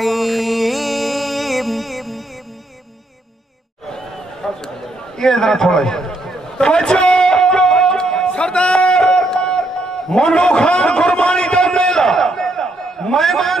बिस्मिल्लाहिर्रहमानिर्रहीम ये जरा थोड़ा तवज्जो सरदार मुन्नू खान कुर्बानी का मेला मेहमान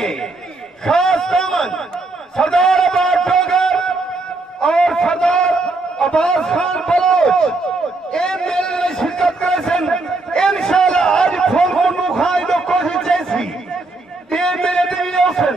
है खास दामन, सरदार अब्बास डोगर और सरदार अब्बास खान बलोच ए मेले में शिरकत करेसन इंशाल्लाह आज फुल मुन्नू खान जो कोशिश जैसी ए मेले देवी औसन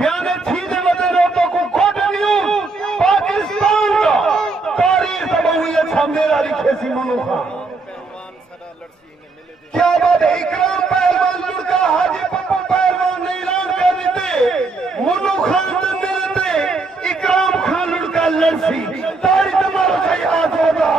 बयान थी दे वदे रोतो को कोट न्यूज़ पाकिस्तान का तारीख तबहुयत मेरा लिखे सी मुन्नू क्या बात है? लड़ सी तारी तुम्हारा सही हाथ होगा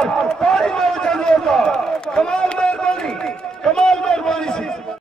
तारी मेरे जन होगा